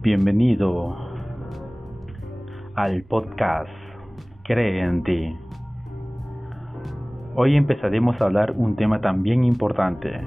Bienvenido al podcast Cree en ti. Hoy empezaremos a hablar un tema también importante,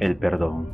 el perdón.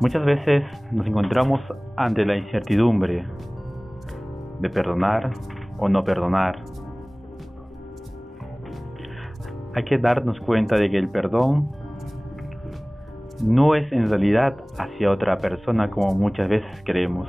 Muchas veces nos encontramos ante la incertidumbre de perdonar o no perdonar. Hay que darnos cuenta de que el perdón no es en realidad hacia otra persona como muchas veces creemos.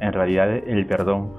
En realidad el perdón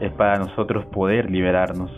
es para nosotros poder liberarnos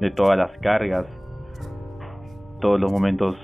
de todas las cargas, todos los momentos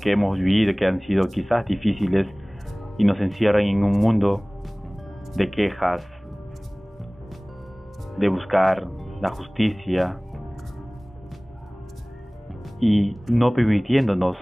que hemos vivido que han sido quizás difíciles y nos encierran en un mundo de quejas, de buscar la justicia y no permitiéndonos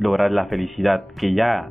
lograr la felicidad que ya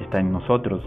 está en nosotros.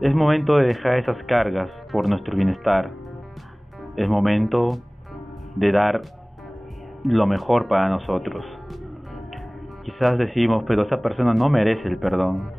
Es momento de dejar esas cargas por nuestro bienestar. Es momento de dar lo mejor para nosotros. Quizás decimos, pero esa persona no merece el perdón.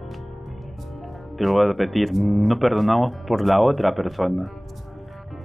Te lo voy a repetir, no perdonamos por la otra persona.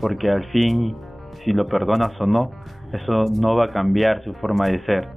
Porque al fin, si lo perdonas o no, eso no va a cambiar su forma de ser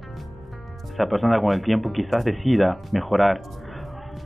esa persona con el tiempo quizás decida mejorar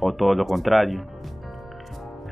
o todo lo contrario.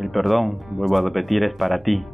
El perdón, vuelvo a repetir, es para ti,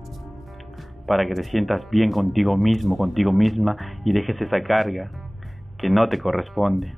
para que te sientas bien contigo mismo, contigo misma y dejes esa carga que no te corresponde.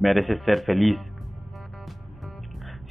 Mereces ser feliz.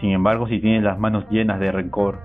Sin embargo, si tienes las manos llenas de rencor,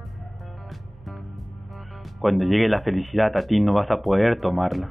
cuando llegue la felicidad a ti no vas a poder tomarla.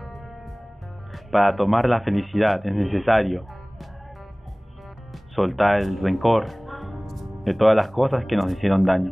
Para tomar la felicidad es necesario soltar el rencor de todas las cosas que nos hicieron daño.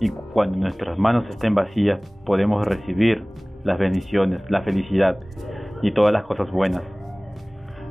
Y cuando nuestras manos estén vacías, podemos recibir las bendiciones, la felicidad y todas las cosas buenas.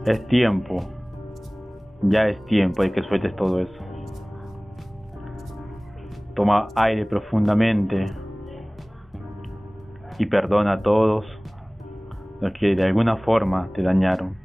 Es tiempo, ya es tiempo de que sueltes todo eso. Toma aire profundamente y perdona a todos los que de alguna forma te dañaron.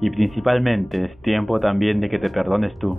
Y principalmente es tiempo también de que te perdones tú.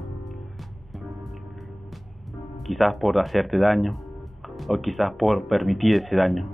Quizás por hacerte daño o quizás por permitir ese daño.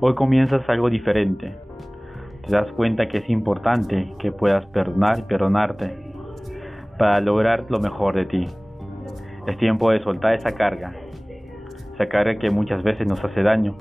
Hoy comienzas algo diferente. Te das cuenta que es importante que puedas perdonar y perdonarte para lograr lo mejor de ti. Es tiempo de soltar esa carga, esa carga que muchas veces nos hace daño,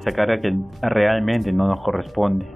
esa carga que realmente no nos corresponde.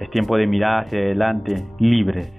Es tiempo de mirar hacia adelante libres.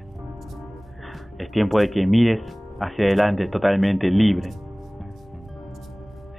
Es tiempo de que mires hacia adelante totalmente libre.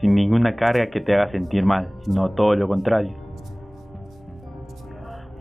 Sin ninguna carga que te haga sentir mal, sino todo lo contrario.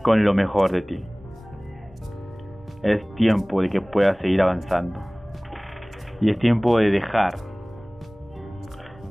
Con lo mejor de ti. Es tiempo de que puedas seguir avanzando. Y es tiempo de dejar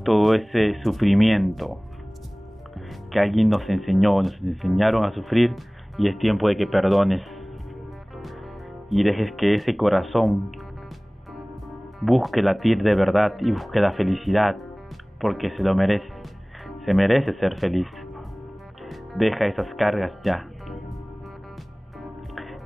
todo ese sufrimiento que alguien nos enseñó, nos enseñaron a sufrir y es tiempo de que perdones y dejes que ese corazón busque latir de verdad y busque la felicidad porque se lo merece. Se merece ser feliz. Deja esas cargas ya.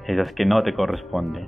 Esas que no te corresponden.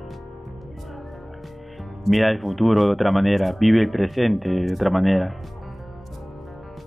Mira el futuro de otra manera. Vive el presente de otra manera.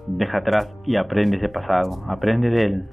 Deja atrás y aprende ese pasado. Aprende de él.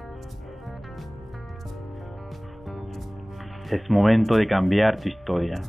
Es momento de cambiar tu historia.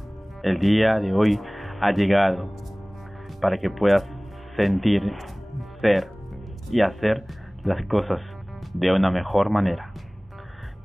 El día de hoy ha llegado para que puedas sentir, ser y hacer las cosas de una mejor manera.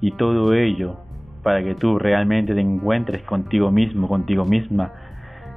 Y todo ello para que tú realmente te encuentres contigo mismo, contigo misma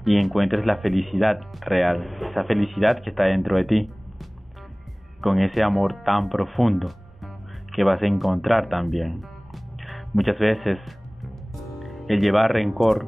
y encuentres la felicidad real, esa felicidad que está dentro de ti, con ese amor tan profundo que vas a encontrar también. Muchas veces el llevar rencor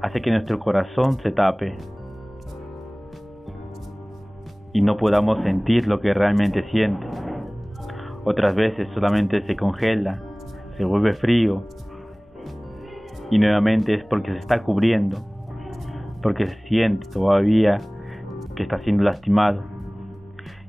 hace que nuestro corazón se tape y no podamos sentir lo que realmente siente. Otras veces solamente se congela, se vuelve frío y nuevamente es porque se está cubriendo, porque se siente todavía que está siendo lastimado.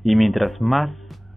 Y mientras más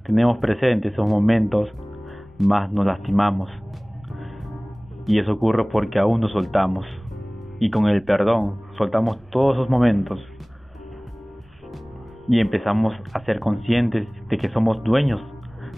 tenemos presentes esos momentos, más nos lastimamos Y eso ocurre porque aún nos soltamos. Y con el perdón soltamos todos esos momentos. Y empezamos a ser conscientes de que somos dueños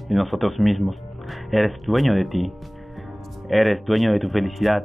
de nosotros mismos. Eres dueño de ti. Eres dueño de tu felicidad.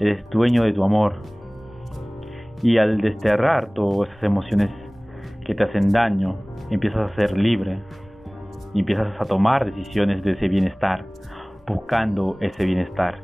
Eres dueño de tu amor. Y al desterrar todas esas emociones que te hacen daño, empiezas a ser libre. Y empiezas a tomar decisiones de ese bienestar, buscando ese bienestar.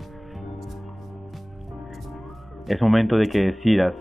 Es momento de que decidas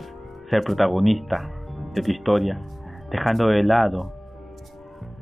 ser protagonista de tu historia, dejando de lado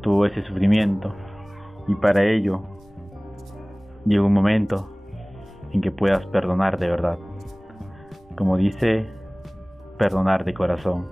todo ese sufrimiento. Y para ello llega un momento en que puedas perdonar de verdad. Como dice, perdonar de corazón.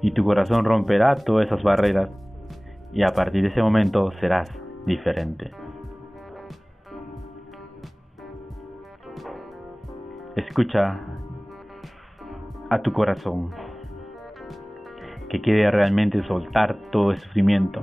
Y tu corazón romperá todas esas barreras y a partir de ese momento serás diferente. Escucha a tu corazón, que quiere realmente soltar todo el sufrimiento,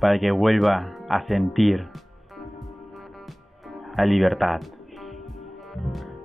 para que vuelva a sentir la libertad,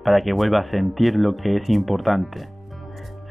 para que vuelva a sentir lo que es importante,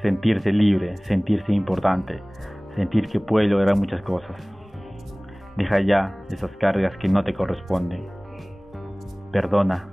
sentirse libre, sentirse importante, sentir que puede lograr muchas cosas. Deja ya esas cargas que no te corresponden. Perdona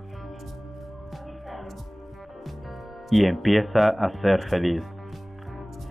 y empieza a ser feliz.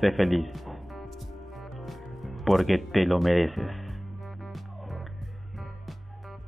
Sé feliz, porque te lo mereces.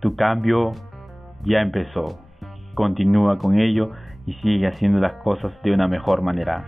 Tu cambio ya empezó. Continúa con ello y sigue haciendo las cosas de una mejor manera.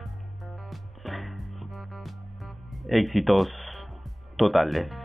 Éxitos totales.